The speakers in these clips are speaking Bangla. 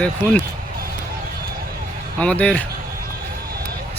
দেখুন, আমাদের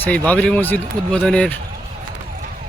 সেই বাবরি মসজিদ উদ্বোধনের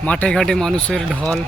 মাঠে ঘাটে মানুষের ঢল,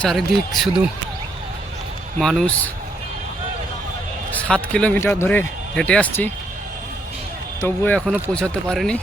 চারিদিক শুধু মানুষ। সাত কিলোমিটার ধরে হেঁটে আসছি, তবুও এখনও পৌঁছাতে পারেনি।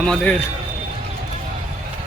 আমাদের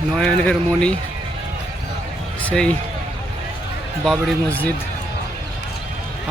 নয়নের মণি, সেই বাবরি মসজিদ।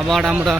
আবার আমরা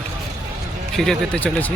ফিরে পেতে চলেছি।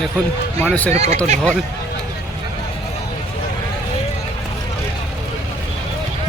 দেখুন, মানুষের কত ঢল।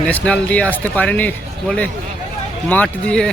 ন্যাশনাল দিয়ে আসতে পারেনি বলে মাঠ দিয়ে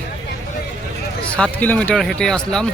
সাত কিলোমিটার হেঁটে আসলাম।